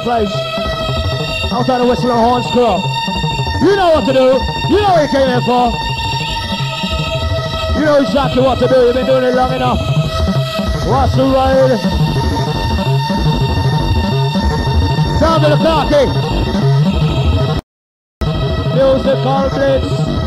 place. Outside the Whistler Horns Club. You know what to do. You know what you came here for. You know exactly what to do. You've been doing it long enough. What's the ride? Sound of the party. Musical blitz.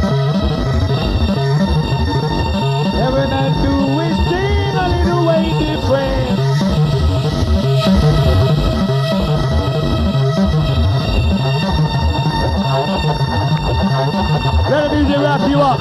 Let the music wrap you up.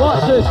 Watch this.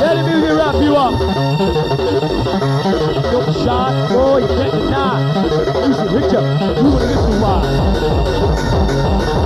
Let the music wrap you up. Don't shot, boy, you can't deny. You should hit ya. You wanna get some wide.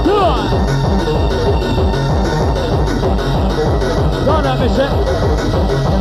Come on. Go on, now, miss it. Do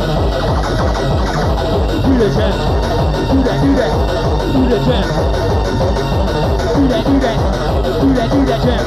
the jam. Do that, do that. Do the jam. Do that, do that. Do that, do that jam.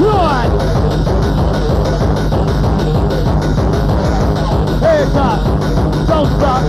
On. Hey, stop. Don't stop.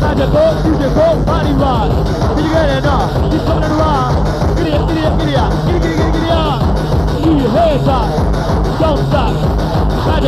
Magical, musical, body rock. Did you get it? No.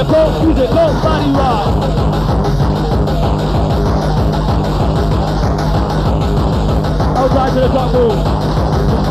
Magical, musical, body rock. Outside to the top room.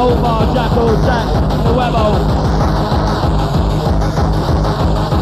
Omar, Jacko, Jack, the.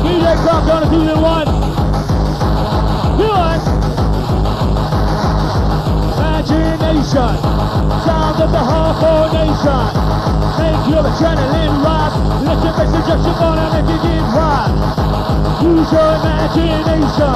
DJ Crop on a two and one. Good. Imagination. Sound of the hardcore nation. Make your adrenaline rise. Let your message just you're gonna make it get right. Use your imagination.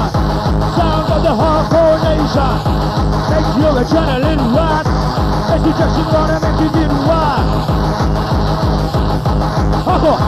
Sound of the hardcore nation. Make your adrenaline rise. Message just you're gonna make it get right. Hardcore.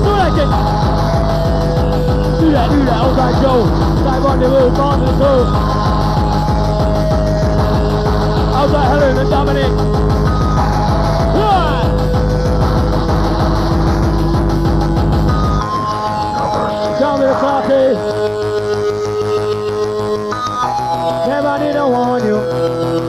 Do that again. Do that, do that, all right, Joe. Dive on the move, on the move. How's that, Helen and Dominic? Never need to warn you.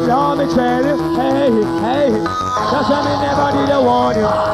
Let me tell you, hey, hey. Just let me never need to warn you.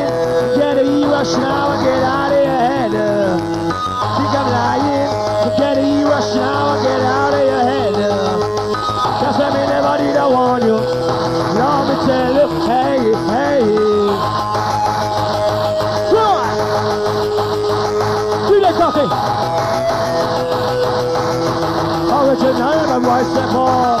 Original, my voice step up.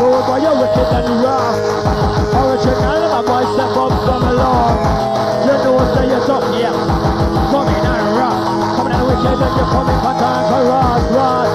Go by your wicked and you rough. Original, my voice step up, come along. You know say you're yeah. Coming out rough. Coming out wicked and you're coming for time for us, right?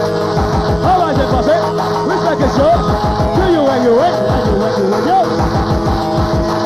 Alright then, boss it. Respect is yours. Do you where you went, and you you went, yo.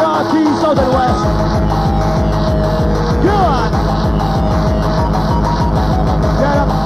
North, east, south and west.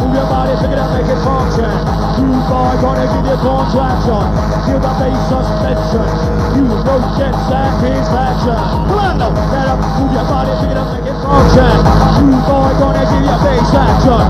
Move your body, pick it up, make it function. You boy gonna give you contraction. Feel the bass suspension. You get satisfaction. Now, get up, move your body, pick it up, make it function. You boy gonna give you bass action.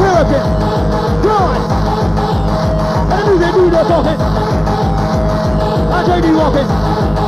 Work it, run. And do they do their talking. I JD walking.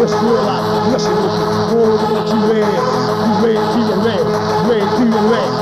Oh, just realize, listen with me. All of what you read, you read through your read, read through your read,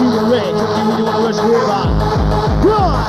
through your read. Continue to just realize. God!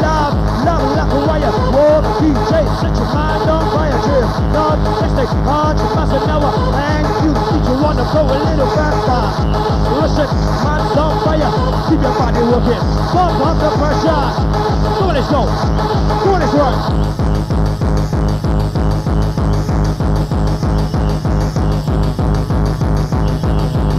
Love, love, love, wire. War, DJ, set your mind on fire. Chill, Lord, let's take hard to pass an hour. And you, if you want to go a little faster. Listen, mind's on fire. Keep your body working. Pump up the pressure. Do this, go. Do this, work.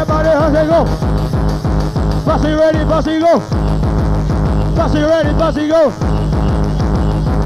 Everybody, how's it go? Bossy ready, bossy go. Bossy ready, bossy go.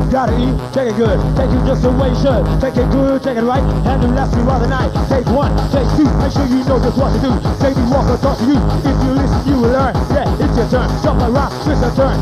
Gotta eat, take it good, take it just the way you should. Take it good, take it right, and do left throughout the night. Take one, take two, make sure you know just what to do. Baby Walker talk to you, if you listen you will learn. Yeah, it's your turn, jump around, twist and turn.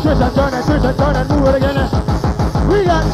Twist and turn and twist and turn and move it again. We got,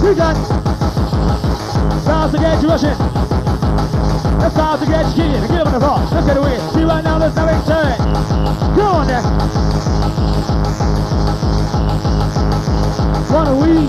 we got, sounds you rushing. It's time to get kicking and give them the ball. Let's get it. See right now, there's no turn. Go on there. Run away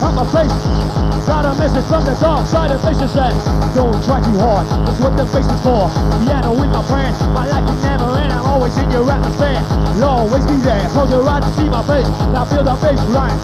on my face. Got a message from the dark side of that said, Don't try too hard. That's what the face is for. Piano with my friend. My life is never end. I'm always in your atmosphere. You'll always be there. Close your eyes to see my face. Now feel the face line.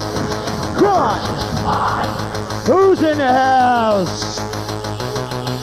Come on. Who's in the house?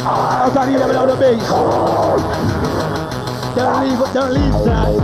Outside here, below the bass. Don't leave, don't leave tonight.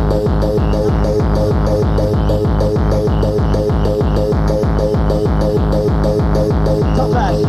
Top class.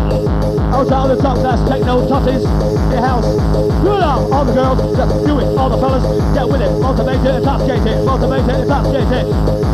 Outside all the top class techno totties in the house. Do it all. The girls, just do it. All the fellas, get with it. Motivated, intoxicated. Motivated, intoxicated.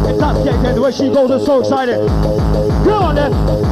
Intoxicated. The way she goes is so excited. Go on then.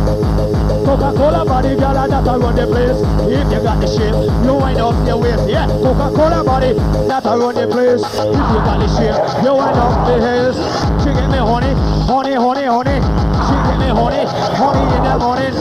Coca-Cola body, girl, and that I run the place. If you got the shit, you wind up your waist. Yeah, Coca-Cola body, that I run the place. If you got the shit, you wind up the hills. She get me honey, honey, honey, honey. She get me honey, honey in the morning.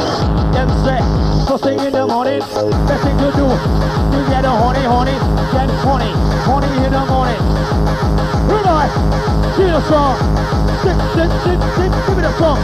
Them say, first thing in the morning, best thing to do, you get a honey, honey, get honey, honey in the morning. Right, give me the song. Give, give, give, give, give me the song.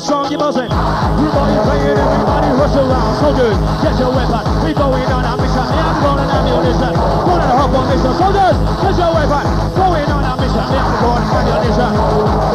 Out strong, you're buzzing. Groove boy is playing, everybody rush around. Soldiers, get your weapon. We going on a mission. Me, I'm going on ammunition. Going on a hop on mission. Soldiers, get your weapon. Going on a mission. Me, I'm going on ammunition.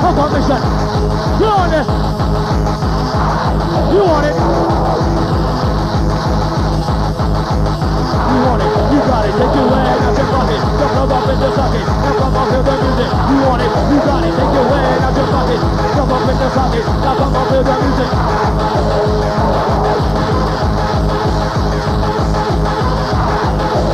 Hop on mission. You on it. You want it. You want it, you got it, take your way, out your pocket, don't come up in the socket, don't come up with the music, you want it, you got it, take your way, out your pocket, come up in the socket, don't come up with the music.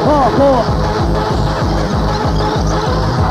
Hardcore.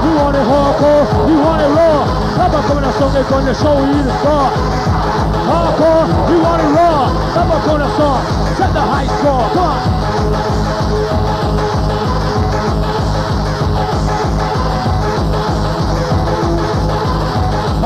You want it hardcore, you want it raw. About coming out something gonna show you the start? Hardcore, you want it raw. About coming out Set the high score, come on.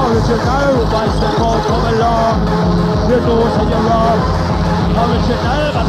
Original, the ball, come along. You know say you're wrong. Original, the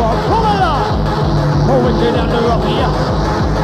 ball, come along. Oh, wicked and the rock here.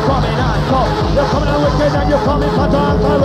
Coming on top. You're coming on wicked and you're coming for time for.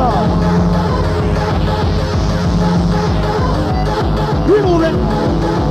We moving.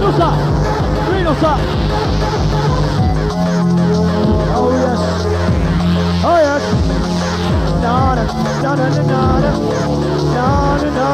No stop. Three no stop. Oh yes. Oh yes. Na na na na na na na na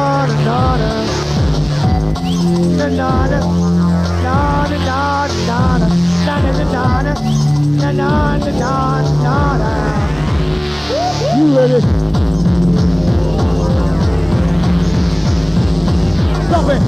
na na na na na na You ready? Stop it!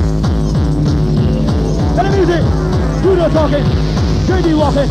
Tell the music! Do talking! JD walking!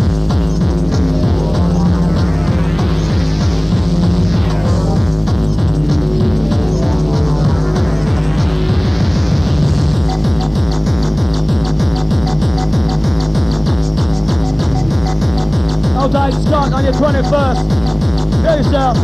Outside start on your 21st. Get yourself.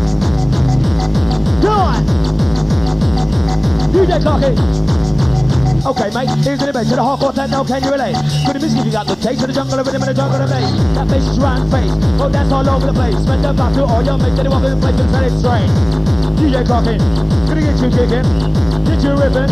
Go on! DJ Cocky! Okay, mate, here's the debate. To the hardcore techno, can you relate? To the music, you got the taste to the jungle, the rhythm, and the jungle, the bass. That bass is round face. Oh, that's all over the place. Spend the back to all your mates, in the place and set it straight. DJ cocking. Gonna get you kicking. Get you ripping.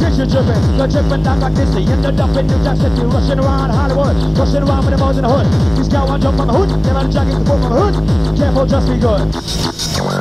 Get you tripping. You're tripping down like this. You ended up in New Jack City. Rushing around Hollywood. Rushing around with the boys in the hood. These guys want jump on the hood. They want to jacket the book on the hood. Careful, just be good.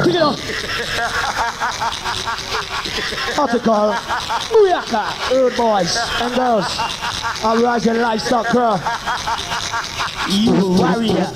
Kick it off. Article. Booyaka. Good boys and girls. Rise your livestock crew. You warrior.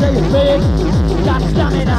It big, got stamina.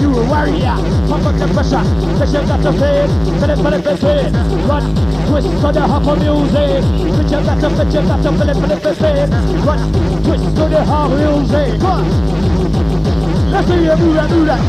You a warrior. Pump up the pressure. Pressure got to fade. Fill it, fill it, fill it. Run, twist to the hop of music. You got fit you got to, fill it, fill it, fill it. Run, twist to the hop music. Come Let's see you move that, move that.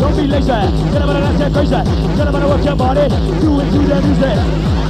Don't be lazy. Get up and get crazy. Get up and work your body. Do it to the music.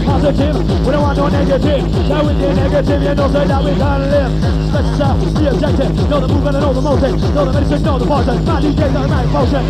Positive, we don't want no negative. Now with the negative, you know, that we can't live. Let's uh, be objective. Know the movement and know the motive. Know the medicine, know the poison. My DJ, know the man motion.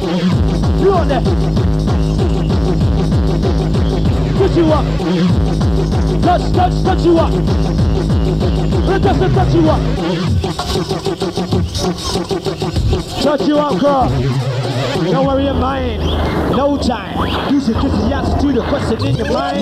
You on there. Get you up. Touch, touch, touch you up. Just to touch you up. Touch you up, girl. Don't worry your mind, no time. Use the answer to the question in your mind.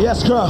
Yes, girl.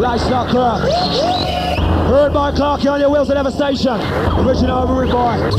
Livestock girl. Heard by Clarkee on your wheels at Devastation. Original every boy.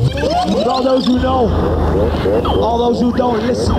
For all those who know, all those who don't listen.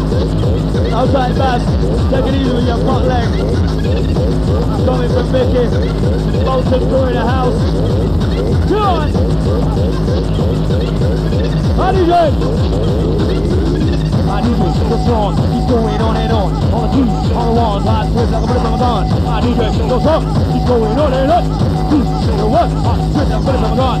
On the on ones, high twist like a a gun. I need you, what's wrong? He's going on and on. Two, the what? Hot twist like a flip of a gun.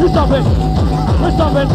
You stop it. We're stopping.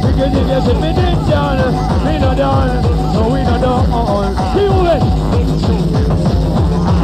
Because if you say, me did done, me not done, no we not uh-oh. Keep moving.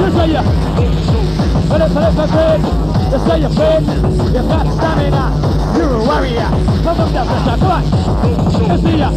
You say ya. Put it, put it, put it. You say your faith. You got stamina. You're a warrior. Come on, down, pressure. Come on. Let's see ya.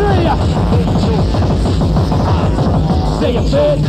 Hear ya. Say your faith.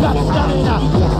Got stamina.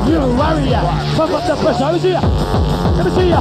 You're a warrior. Come up the pressure. Let me see ya. Let me see ya.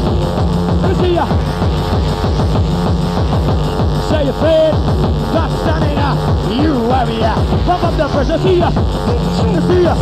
Let me see ya. Say your faith. Got stamina. You a warrior. Pump up the pressure. See ya. Let's see ya.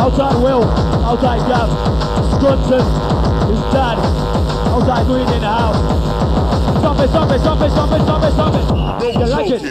Outside Will, outside Gav, Scrunton, his dad, outside Green in the house. Stop it, stop it, stop it, stop it, stop it, stop it. You like it?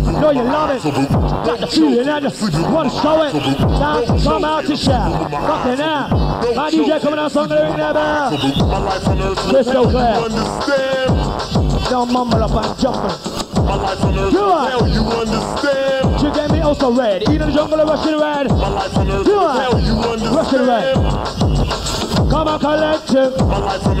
No, you love it. Got the feeling and you want to show it. Now, come out to shout. Fucking now. My DJ coming out, something ring that bell. My life on earth, Crystal you understand. Don't mumble up and jumping. My life on earth, it. hell you understand. You get me also red. Eat in the jungle of Russian red. My life on earth, it. hell you Russian red. Come on, collective. My life on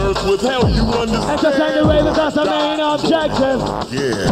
earth with hell you understand. Entertain the ravens, that's the main objective. Yeah.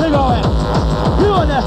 We going. You on there.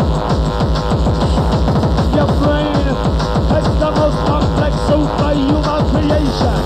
Your brain is the most complex superhuman creation.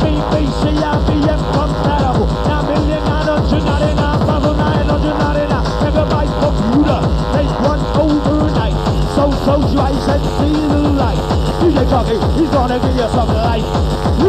BBC IBM compatible. Nine million nine hundred ninety nine thousand nine hundred ninety nine megabyte computer. Take one overnight. So close your eyes and see the light. DJ Cocky, he's gonna give you some light.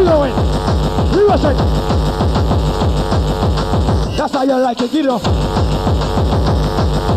You going. You listen. That's how you like it. Get it.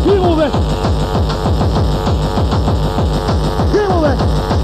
Keep moving. Keep moving.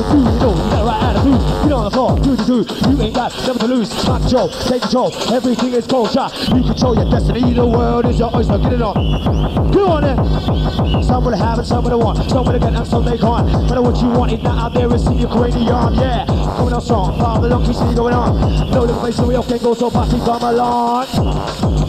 That's how we move it, move it. You do take move. You ain't got nothing to lose. Not control, take control. Everything is culture. You control your destiny. The world is your oyster. Get it on. Go on then. Some will have it, some will want. Some will get and some they can't. Matter what you want, it's not out there. It's in your cranium. Yeah. Coming on strong. Father, don't keep see going on. Know the we all can go. So party come along.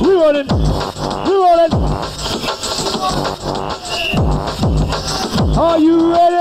We rolling. We rolling. Are you ready?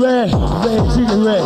Red. Ready to get red.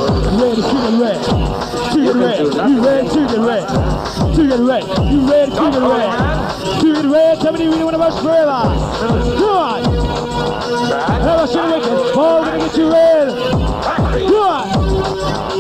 To get red. You to get red. Get red. You to get red. Get red. Tell me you want to rush forever. Come on. Have wicked. Oh, we're gonna get you red. Come on.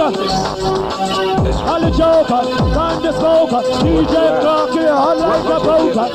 Up. I'm the Joker, ganja smoker, DJ Clarkee, hot like a poker.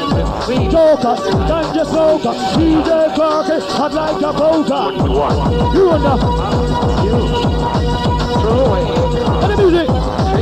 Joker, ganja smoker, DJ Clarkee, hot like a poker. You enough. And the music,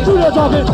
do the talking.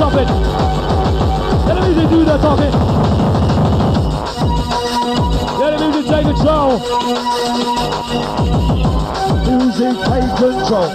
Stop it. Let the music do the talking. Let the music take control. Music take control.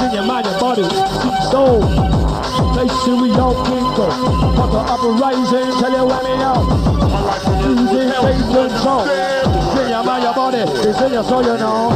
Sing your mind, your body, sing your soul. Nation we all go. Want the uprising, tell you where me now. Music take control. Sing your mind, your body, it's in your soul, you know.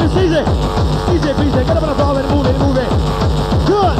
It's easy. Peasy. Get up on the floor and move it, move it. Good.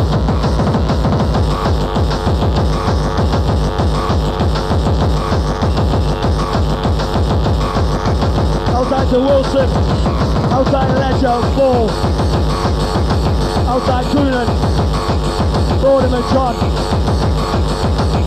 Outside to Wilson. Outside Ledger, Ball. Outside Coonan. Gordon and John.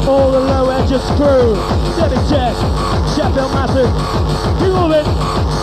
All the low edges crew. Debbie Jack. Sheffield Massive. Keep moving.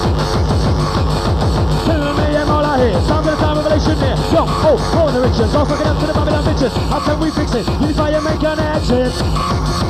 All I. Sound the time revelation here. Yo, oh, on the riches. All fucking up to the Babylon bitches. How can we fix it? Unify and make an exit.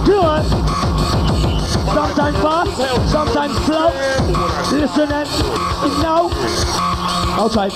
Go on. Sometimes fast, sometimes slow. Listen and no. Outside.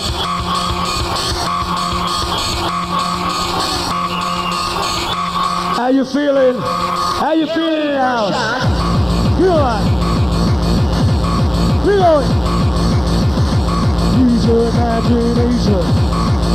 How you feeling? How you feeling house? Good on. Use your imagination.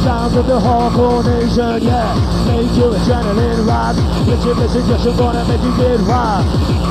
Sounds of the hardcore nation, yeah. Make your adrenaline rise. Let your suggestion gonna make you get wild.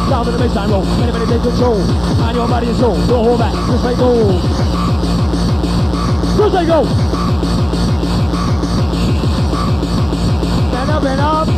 Down to the baseline roll. Many take control. And your body and soul. Don't hold back. Just let go. Just let go. Stand up and up.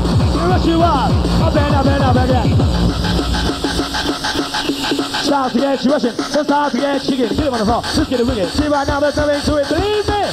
Rush you up. Up and up and up again. Start to get it. you rushing. Don't start to get chicken. Get him on the floor. Just get it wicked. See right now, there's nothing to it. Believe me.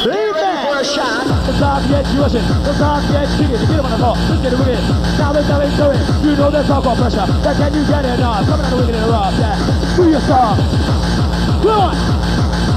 Believe me. for a shot. Don't start to get it. you rushing. Don't start to get chicken. Get him on the floor. Just get it wicked. Now there's nothing to it. You know there's alcohol pressure. That can you get it off? Coming on the wicked in the rough. Yeah. Do your song. Come on.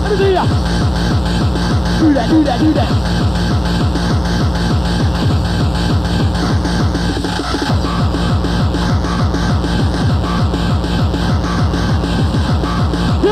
Let me see ya. Do that, do that, do that.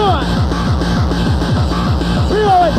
On. Reload.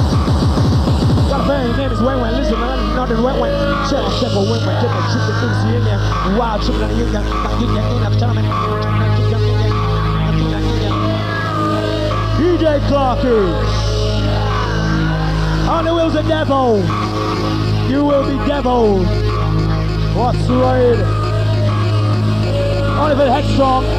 Got a friend, his name is. Listen, the. Check, check. Check, check, check, check, check, in there. Gentlemen. DJ Clarkee. On the wheels of devil. You will be devil. What's right? Oliver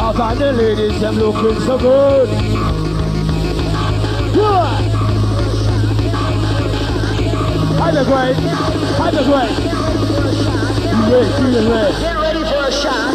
Headstrong. Outside the ladies, them looking so good. Good. Hyper great. Hyper great. You ready? You get red. Get ready for a shot.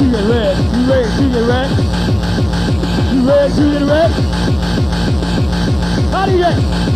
You get red. You ready? You get red. You ready? You get red. How do you get?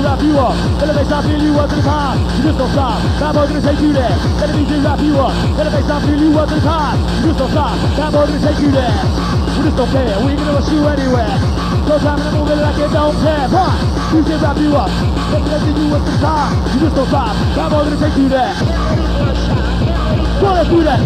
Me wrap you up. Let the bass feel you up to the top. You just don't stop. Bad boy gonna take you there. Let the DJ wrap you up. Let the bass feel you up to the top. You just don't stop. Bad boy gonna take you there. You just don't care. We ain't gonna rush you anywhere. No time to move it like it don't care. Come on. DJ wrap you up. Let the bass you up to the top. You just don't stop. Bad boy gonna take you there. Go let's do that.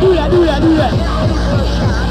Do that, do that, do that.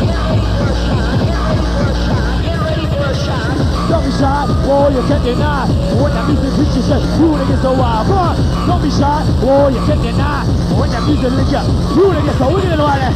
Don't be shy, boy, you can't deny. When that music hits you, say, wanna get so wild. On, don't be shy, boy, you can't deny. When that music hits you, wanna get so wicked and wild.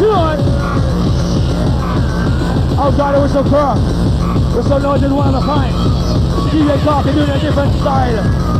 Do it. Outside so tough. We're so noisy, one of the fine. DJ talking, doing a different style.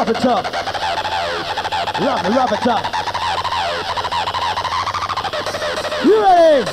Drop it up. Drop it, drop it up. You ready?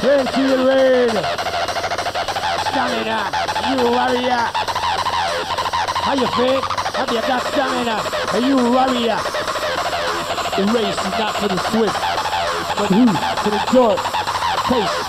Plenty of rain. Stamina, you a warrior. How you feel? Have you got stamina? Are you warrior? The race is not for the swift, but who can enjoy taste.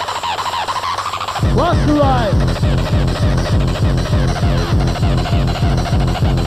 What's the ride?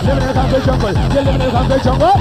Living in a concrete jungle. You're living in a concrete jungle.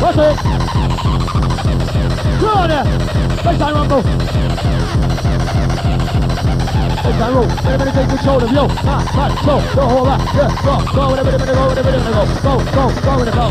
What's it? Go on there. Baseline rumble. Baseline roll. Everybody take control of yo. Ah, right, so, go, hold up. Yeah, go, go, whatever, whatever, go, whatever, whatever, go. Go, go, go, whatever, go.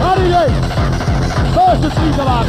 How do you? First the speaker box.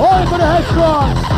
All for the headstrong.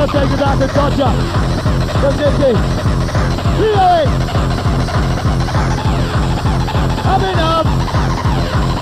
18th birthday to Dr. Dodger. From Nicky. Really? Up and up.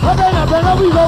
Up and up and up we go.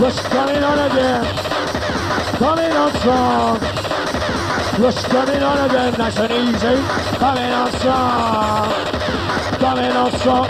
Rush coming on again. Coming on strong. Rush coming on again, nice and easy. Coming on strong. Coming on strong.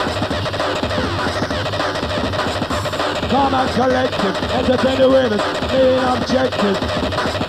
Calm and collected, entertain the ravers, main objective.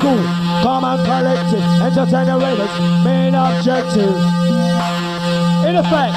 Cool, calm and collected, entertain the main objective. In effect,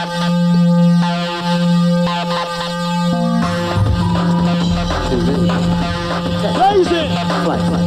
raise it. Fly, fly.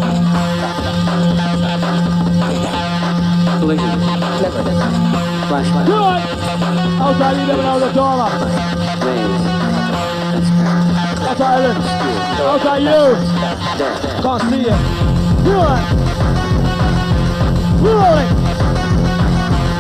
Collision. Flash, it. You never know the dollar. That's. Outside you. Can't see it. Do it.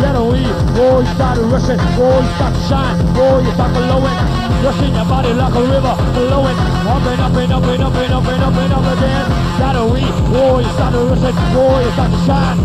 Get away. You start rushing. You start to shine. Oh, you start glowing. Rushing your body like a river. Flowing. Up and up and up and up and up and up and up again. Get away. Oh, you start rushing. Oh, you start shine.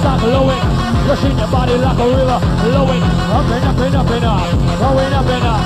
Start glowing. Rushing your body like a river. Flowing. Up and up and up and up. Going up and up.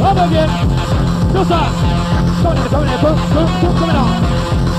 Up again. Coming in, coming in. Boom, boom, boom, coming on.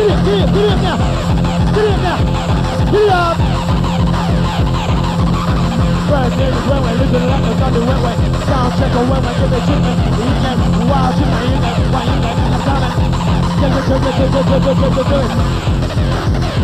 Get it, get it, get it now. Get it now. Get it up. First name is when we listen like the thunder we sound check on when we give it treatment. You can wild you can why you can I'm coming. Take it, take it, take it, take it, take it, take it.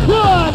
Good.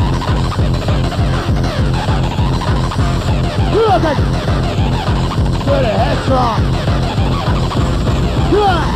Good. Good headstrong. Good.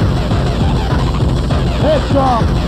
Headstrong.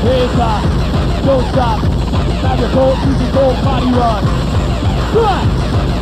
Head top. Don't stop. Have your cold, easy cold body run.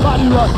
Body run.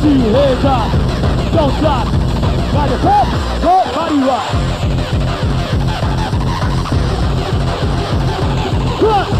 See head top. Don't stop. Have your cold, cold body run. Good.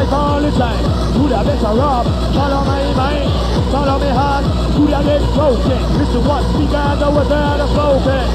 What we sing like all the time. Who the best a rob? Follow my mind. Follow me heart. Who the get broken? Listen what speakers over there the spoken.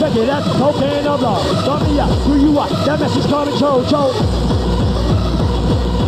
Check it out, cocaine of law. Stop me up, who you are? That message coming, Joe.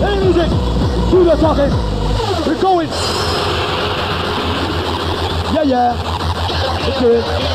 Hey, music. Do the talking. We're going. Yeah, yeah. It's good.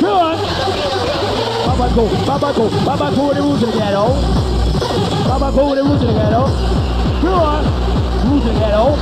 Come on. Papa Cool, Papa Cool, Papa Cool, the rules of the ghetto. Papa Cool, the rules of the ghetto. On. Rules of the ghetto.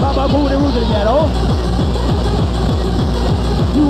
Papa Cool, the rules of the ghetto.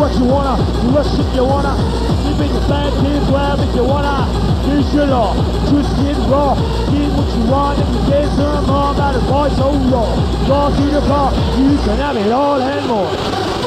Do what you wanna, do what shit you wanna. Sleep in your bed, kids, wherever you wanna. Here's your law, just get raw. Get what you want and you get some more. Got a voice so raw. Go to the car, you can have it all and more.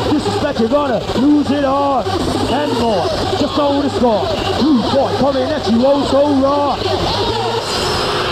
Disrespect, you're gonna lose it all and more. Just hold the score. Blue boy coming at you, oh so raw.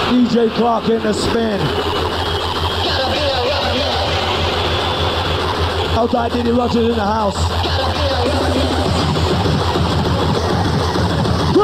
DJ Clark in the spin. Outside Diddy Rogers in the house.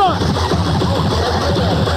Run!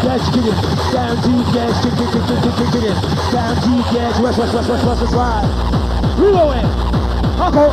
Gas kick it, down G, gas kick, kick, kick, kick, kick, kick, it, down G, gas, west, west, west, west, west, west, ride. Reloading, uncle.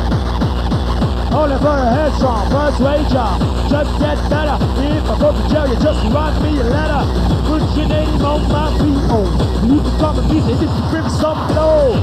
Only for a headstrong, first rate job. Just get better. If I go to jail, you just write me a letter. Put your name on my PO. You can come and visit if you bring something old.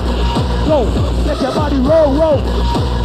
Go, let your body roll, roll.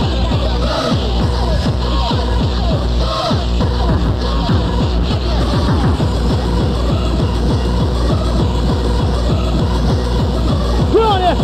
It!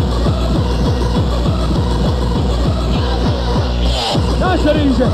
Nice and easy.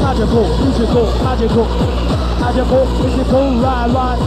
Magical, musical, magical, magical, musical, right, right.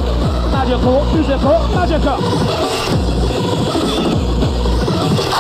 Magical, musical, magical.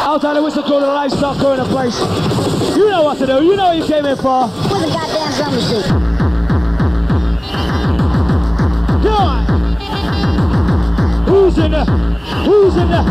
Outside the whistle call, the lights start going to place. You know what to do. You know what you came in for. Where's the goddamn drum machine? Who's in the? Who's in the?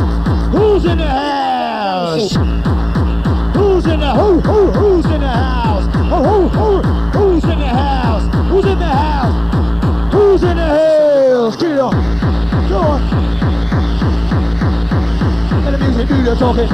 Who's in the house? Who's in the? Who? Who? Who's in the house? Who? Who? Who? Who's in the house? Who's in the house? Who's in the house? Get it on. Go on. Let the music do the talking.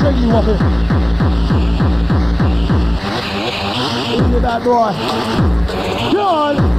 Take you walking. Look at that boy. Go on.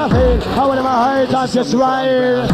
Am I feet? How am I high? Time just right.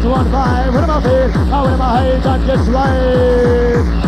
To one five. Where am I feet? How am I high? Time just right.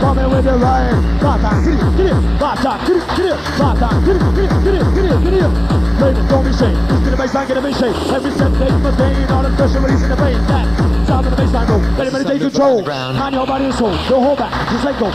Coming with the right. Bata, get it, get it. Bata, get it, get it. Bata, get it, get it, get it, get it, get it. Ladies, don't be shake. Get the baseline, get a bass shake. Every step they must gain all the pressure, releasing the pain. That sound of the baseline go. It take control. Mind your body and soul. Don't hold back. Just let go.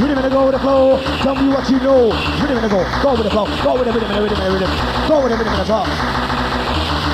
Rhythm and go with the flow. Tell me what you know. Rhythm and go. Go with the flow. Go with the rhythm and the rhythm and the rhythm. Go with the rhythm and the.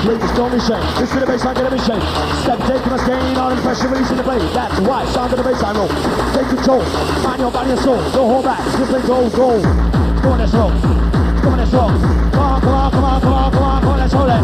Don't be shame. This to the baseline, get a shame. Step take must gain all the pressure, releasing the blade. That's why sound of the baseline roll. Take control. Mind your body and soul. Don't hold back. Let go, go. Go on that slow. Go on that slow. Come on, come on, come on, come on, come on, come on, let's hold it.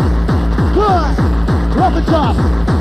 Good. Rough and tough.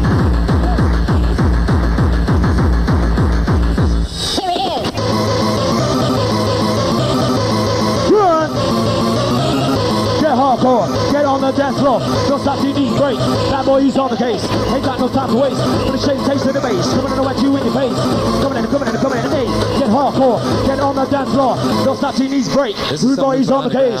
Hardcore. Get on the dance floor. Don't stop till you break. That boy, he's on the case. Ain't got no time to waste. For the shake taste of the bass. Coming in at you in your face. Coming in, coming in, coming in. Hey, get hardcore. Get on the dance floor. Don't stop till knees break. Rude boy, he's on the case.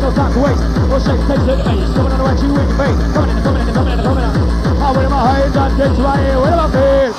No time to waste. For the shake taste of the bass. Coming in at you in your face. Coming in, coming in, coming in, coming in. Oh, where am I high? That gets right here. Where am I feel?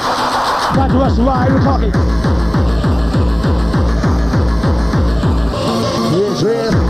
Time to rush right. We're talking. Yes, yes.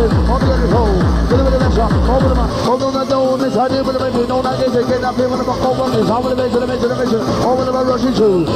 Method, on the hole, to the left shot, over the mark, over the dome, it's it with the mission. No, not get it. Get that. It's over the mission, the mission, the mission. Over the rushing through.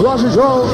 Rushing through.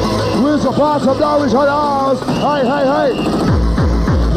With the fast of other house. Hey, hey, hey.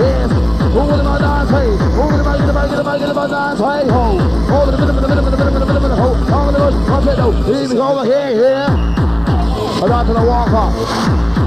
Yes. Over the dance, hey. Over the get man, get man, get man dance, hey, ho. Over the middle, middle, middle, middle, middle, middle, middle, ho. Over the rush, come here, no. Me over here, here. And on to the walker. Soul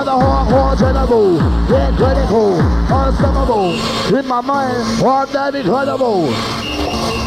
of the heart general, incredible, unstoppable. In my mind, one damn incredible.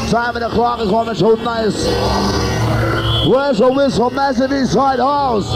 Time the clock is coming so nice. Where's the whistle, massive inside house?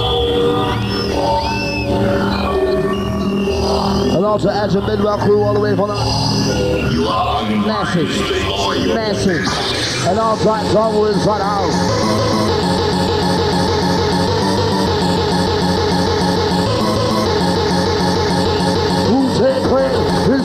And also Action Midwell crew all the way from the massive, massive, and all times all inside house.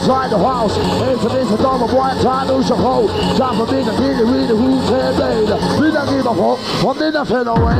Inside the house. It's a piece of dog, boy, time to hold. Time for me to get the who's head later. We don't give a fuck, from the nothing away.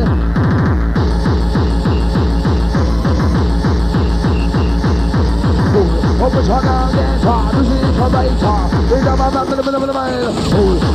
Open shot down, dance hard, this is a bait hard. It's a man, man, man, man, man.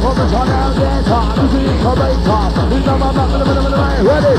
Open shot down, dance hard, this is a bait hard. It's a man, man, man, man, man. Ready?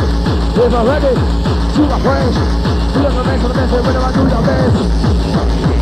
If I'm ready, shoot my friends. Do the best of the best, whenever I do your best.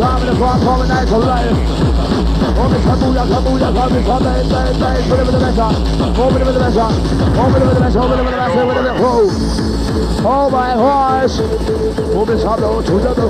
Driving the car, coming night for life. In, kabuya, kabuya, come in, bang, bang, put it with the better. Open it the better. Open it with the better, open it with the better, with the better. Oh, oh my horse. Open it, hard, to the door.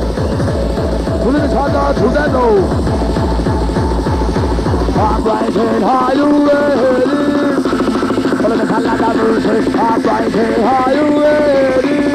Put it hard, to the door. I'm rising high, you it hard, to the door. I'm rising high, you ready?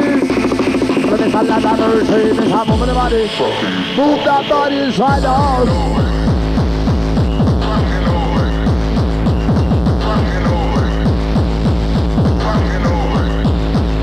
Put it hard, to the body. Move that body inside the.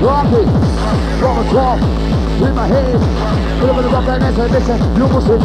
Rock it, rock it, rock with my head. It you must it.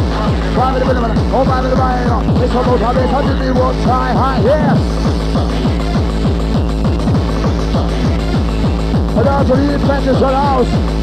Five middle, oh five middle. It's almost how they touch me one try high, yeah. And also the practice your house.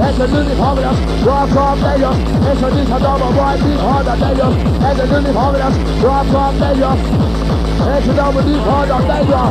That's a new Providence, drop from Mayor. It's a new double wide deep hard on Mayor. That's a new Providence, drop from Mayor. It's a double deep hard on Mayor.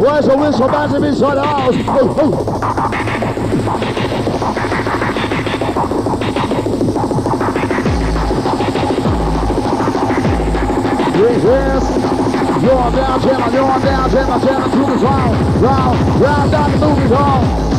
Where's the whistle back to me, son house? Oh, oh. Yes, you're down, Gemma, you're down, Gemma, Gemma, to the round, round, round down the movie hall.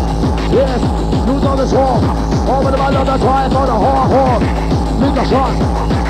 Yes, who's on this hall? Over the ball of the try for the hall, hall. Lead the shot.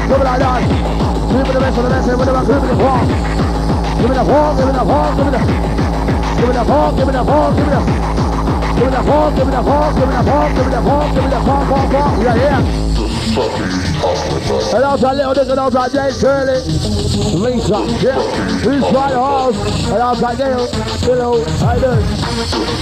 Give it like that. Give it the best of the best, give it the give it the ball. Give me the ball, give me the ball, give me the Give me the ball, give me the ball, give me the Give me the ball, give me the ball, give me the ball, give me the ball, give me the ball, ball, ball. Yeah, yeah. And also a little nigga outside Jay Shirley. Lisa, yeah. He's right house. And Gail. Hello, how you doing?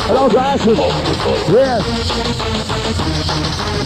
And I also Ashton. Yes.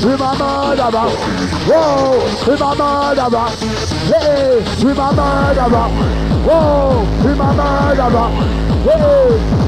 Remember the rock. Whoa, remember the rock. Hey, remember the rock. Whoa, remember the rock. Hey.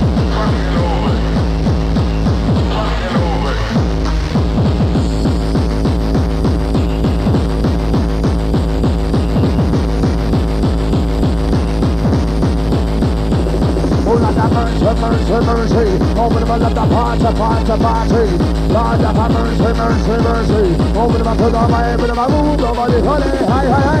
Mercy, mercy. Open up, the party, party, party. Lord, have mercy, mercy, mercy. Open up, on my, put on my move, over the honey. Hi, hi.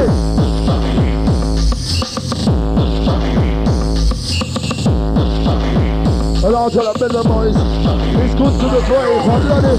And all to the middle boys. It's good to the praise. I'm ready.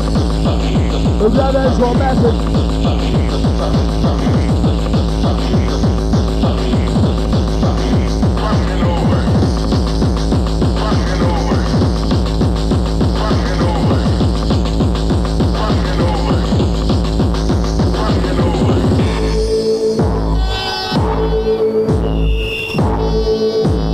The blood is romantic.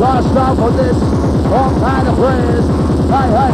Just now for this all kind of praise. Hey, hey.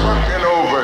Fucking over.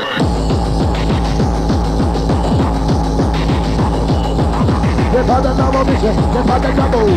Get on the double mission, get on the double.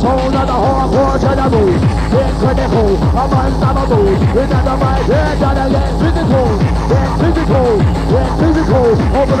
Soul of the hardcore to the moon. Get critical, I'm on moon. In the mind, get on the get physical. Get physical, get physical.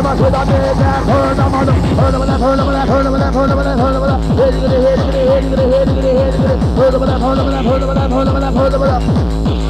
The with a big them on that, turn them on that.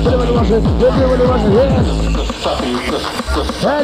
Hit it with the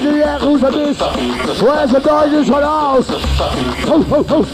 the who's a beast? Where's the Dodgers for the house? Ho, ho, ho.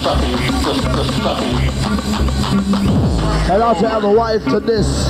And I'll tell the wife to this.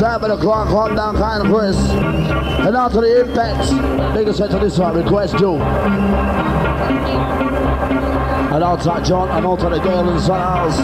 Seven o'clock, hot down kind of press. And to the impact. Nigga said to this one, request you. And outside John, and the Golden Sun House.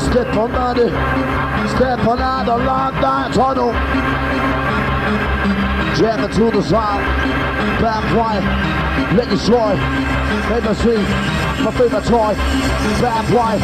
Step on that, step on that, the long down tunnel. Jamming through the sound, back white, let you destroy. Make me see my favorite toy, bad boy,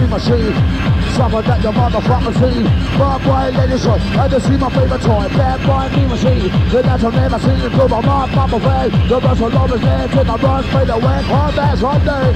be machine. Something that your motherfucker see. Bad boy, let you show. I just see my favorite toy, bad boy, be machine. The natural name I see you through my mouth, pop away. The will always land, take a run, fade away, hard bass all day.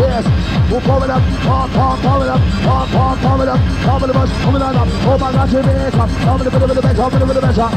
Yes, we'll pump it up, pump, pump, pump it up, pump, pump, pump it up, pump it up, pump it up. Oh my God, you big up, pump it a bit, a bit, a bit, pump it bit, a bit, up.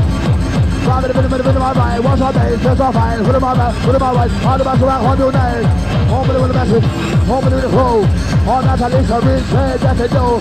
Pump it a bit, a bit, a bit, my right, what's our base, just our fine, put it my, put it my right, all the back around, one, two, nine. It with the message, it with the flow. All that at least a rich head, that they do.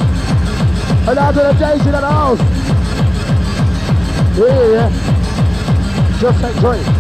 And out to the Jason at the house. Yeah, just like three.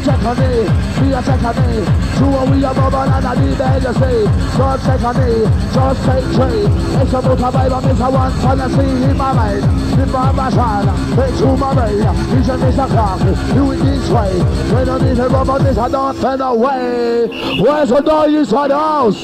Check on me, me a check on me. Two a we a bubble and a the you see. Just check on me, just take three. It's a motor vibe and it's a one see in my mind. In my machine, it's to my brain. Miss a clock, do it this way. When I need a rubber, this a not turn away. Where's the door inside the house?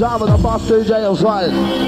Of the boss DJ outside.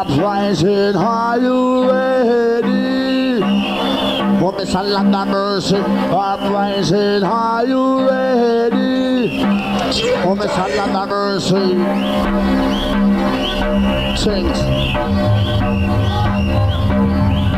Uprising, are you ready? For Miss Alanda Mercy, uprising, are you ready? For Miss Alanda Mercy, things.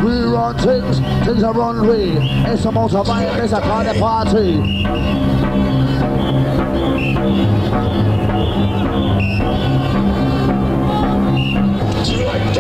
We run things, things are run we. It's a motorbike, it's a car party.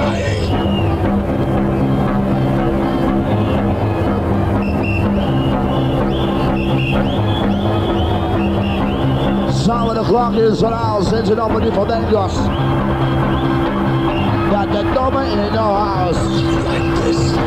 Do you like dying? Seven o'clock is the house, it's an open for Bengals. Got the dummy in the house.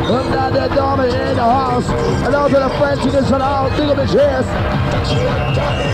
I'm got the dummy in the house. And those are the friends in this house. Think of it, cheers.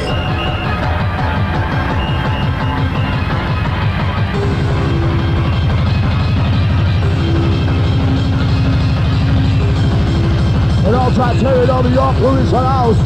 Do you? And I'll try to tear it over your police house.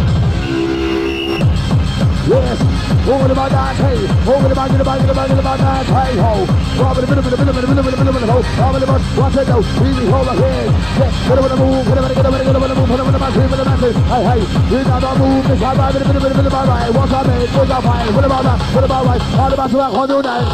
Yes, over the my dance, hey, over the my, get the my, get the my, get the my dance, hey ho. Rob in the middle, middle, middle, middle, middle, middle, middle, ho. Rob in the bus, watch it go, easy hold ahead. Yes, get over the move, get over the, get over the, get over the move, put over the massive, put the massive. Hey, hey, we got the move, this high right, middle, middle, middle, middle, middle, right. What's our name? What's our fire? Put about that, put about right. All the massive, one, two, nine.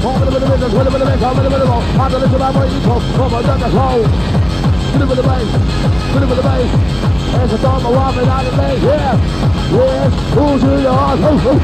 Over the middle, middle, middle, middle, middle, middle, middle, middle. All the little my boy, equal, come on, down the hole. Put it with the bass, put it with the bass. There's a dog walking out of me, yeah. Yes, who's in the heart? Oh, oh.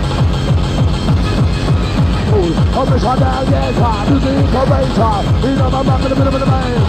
Come and shut down, yes, hard to see, come and shot. He's on my back in the middle of the main.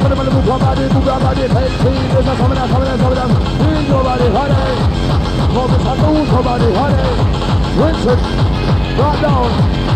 Put him in the move, body, move your body, take team. There's a coming out, coming out, coming out. Your body, honey. Come and shut down, come body, honey. Vincent, drop down.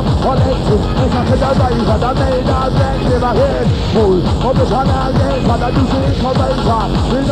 Cool. kom kollektiv Ich sag dir weiter, da Männer denkt immer hin Wohl, und ich kann ergehen, kann du sie kommen kann Will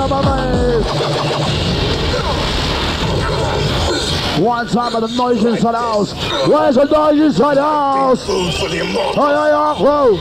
One time of the noise inside the house. Where's the noise inside the house? Food for the immortal. Oh, yeah, yeah, whoa.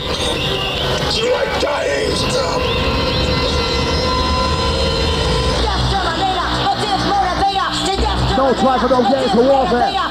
You like dying? Stop. No time for no games for warfare.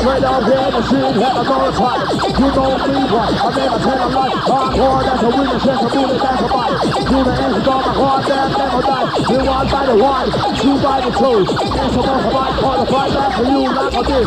Straight out here the street, have a dollar fight. You know me, what? I never tell a lie. Hardcore, that's a winner, that's a bullet, that's a bite. Do the answer, dog, my heart, damn, never die. You want by the one, two by the two. Answer, most of my call the fight back for you, not for this.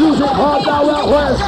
Music hard down out west.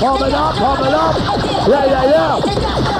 Pump it up, pump it up. Yeah, yeah, yeah.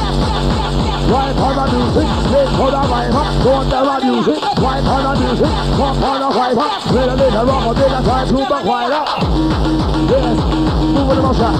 Right on the music, left on the right, go on the music, right on the music, come the right, little little rock, a bit of time to back right up. Yes, move with the motion,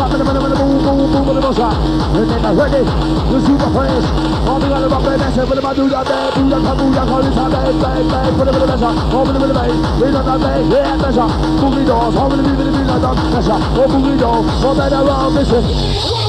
pop in the middle, move, move, move with the motion. And then I'm ready, the super praise. All we got to rock, baby, say, what am I do that, baby, do that, come, do that, call it, baby, baby, baby, put it in the measure, over the middle, baby, we got that, baby, yeah, measure, boogie doors, over the middle, we got that, measure, oh, boogie doors, oh, better round, listen.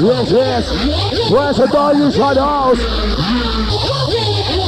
Yes, yes. Where's the dog you shot house?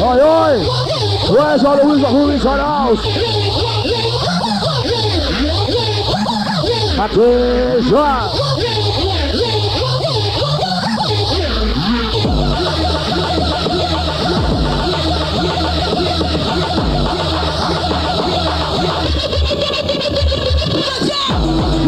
Oi, oi. Where's all the of who inside the house?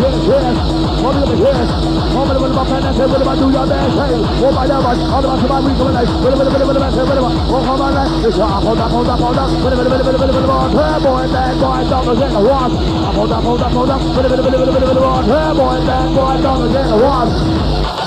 Yes, yes. Let me hear it. Mommy, let me my pen and say, what I do your best? Hey, oh my God, all about my week of am I, am I, am I, say, what am I? Oh, come on, let's a hold up, hold up, hold up. Am I, am I, am I, what am I? Hey, boy, bad boy, don't get the one. Hold up, hold up, hold up. Am I, am I, am I, what am I? Hey, boy, bad boy, don't get the one.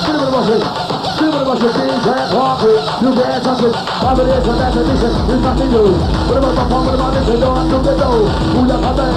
What am I, what what about your things and coffee? You get something. Probably is a definition. There's nothing new. What about my phone? What about this? Don't do the dough. Who you got there?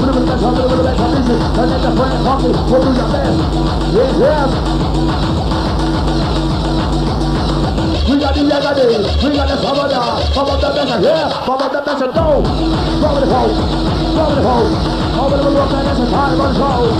What about that? What about that condition? And let the friend coffee. What do your best? Yes, yes. Got the Yagadi, we got the Sabada, of the Messer here, of the go, Bob of the Bob of the hole, Bob the rock and that's a time on show.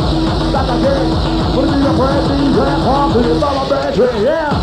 That's a game, put it in your friend, be there, coffee, Bob of the tree, yeah.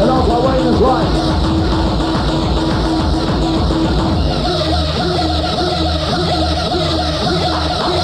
And also Wayne is right.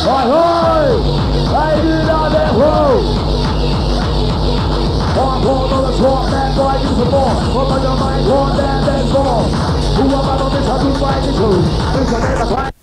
Hoi, hoi! Wij doen naar de road! One more on the top, that boy is the ball. Up on your mind, one down, that's ball. Who am I on this? I do find the truth. It's a man